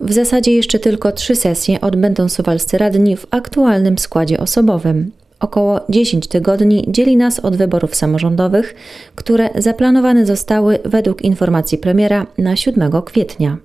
W zasadzie jeszcze tylko trzy sesje odbędą suwalscy radni w aktualnym składzie osobowym. Około 10 tygodni dzieli nas od wyborów samorządowych, które zaplanowane zostały według informacji premiera na 7 kwietnia.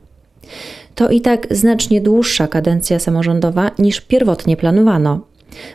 To i tak znacznie dłuższa kadencja samorządowa niż pierwotnie planowano.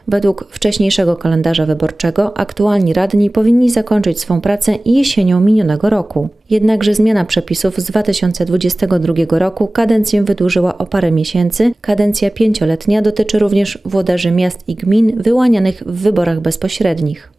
Według wcześniejszego kalendarza wyborczego aktualni radni powinni zakończyć swą pracę jesienią minionego roku. Jednakże zmiana przepisów z 2022 roku kadencję wydłużyła o parę miesięcy. Kadencja pięcioletnia dotyczy również włodarzy miast i gmin wyłanianych w wyborach bezpośrednich.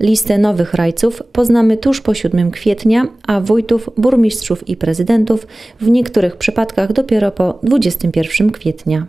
Listę nowych rajców poznamy tuż po 7 kwietnia, a wójtów, burmistrzów i prezydentów w niektórych przypadkach dopiero po 21 kwietnia.